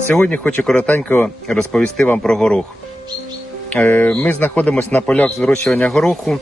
Сьогодні хочу коротенько розповісти вам про горох. Е, Ми знаходимося на полях з вирощування гороху.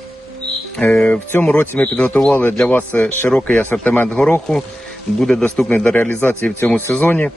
Е, В цьому році ми підготували для вас широкий асортимент гороху. Буде доступний до реалізації в цьому сезоні.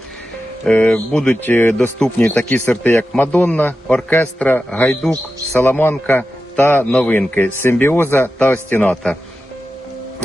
Е, Будуть доступні такі сорти, як Мадонна, Оркестра, Гайдук, Саламанка та новинки Симбіоза та Остіната.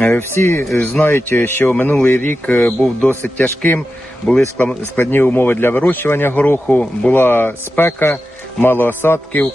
Е, Всі е, знають, е, що минулий рік був досить тяжким. Були складні умови для вирощування гороху, була спека, мало осадків.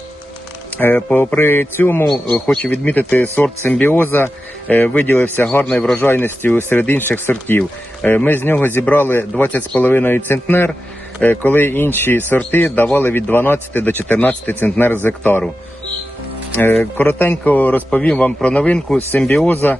Попри цьому, хочу відмітити, сорт симбіоза виділився гарною врожайністю серед інших сортів. Ми з нього зібрали 20,5 центнер, коли інші сорти давали від 12 до 14 центнер з гектару. Коротенько розповім вам про новинку симбіоза.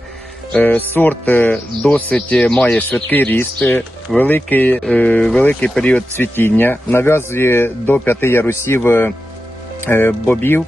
Е, Сорт е, досить е, має швидкий ріст, великий, великий період цвітіння, нав'язує до 5 ярусів бобів.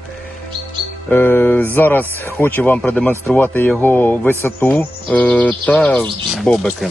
Зараз хочу вам продемонструвати його висоту та бобики.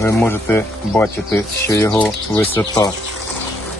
Ви можете бачити, що його висота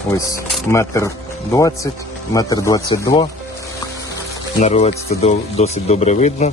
ось метр двадцять, метр двадцять два. На ролиці це досить добре видно.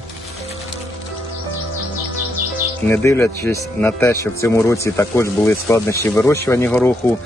Не дивлячись на те, що в цьому році також були складнощі в вирощуванні гороху,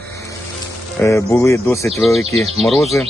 е, були досить великі морози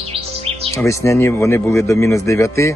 весняні, вони були до мінус 9.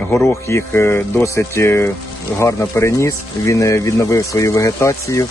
Горох їх е, досить е, гарно переніс. Він відновив свою вегетацію,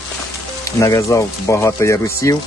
нав'язав багато ярусів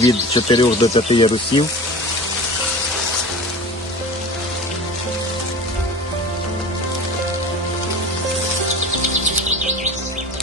від 4 до 5 ярусів.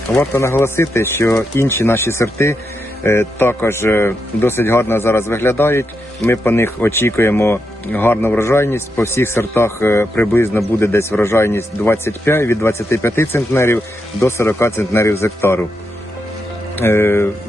Варто наголосити, що інші наші сорти е, також е, досить гарно зараз виглядають. Ми по них очікуємо гарну врожайність. По всіх сортах е, приблизно буде десь врожайність 25, від 25 центнерів до 40 центнерів з гектару.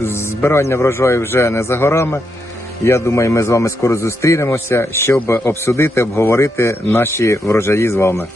Збирання врожаю вже не за горами. Я думаю, ми з вами скоро зустрінемося, щоб обсудити, обговорити наші врожаї з вами.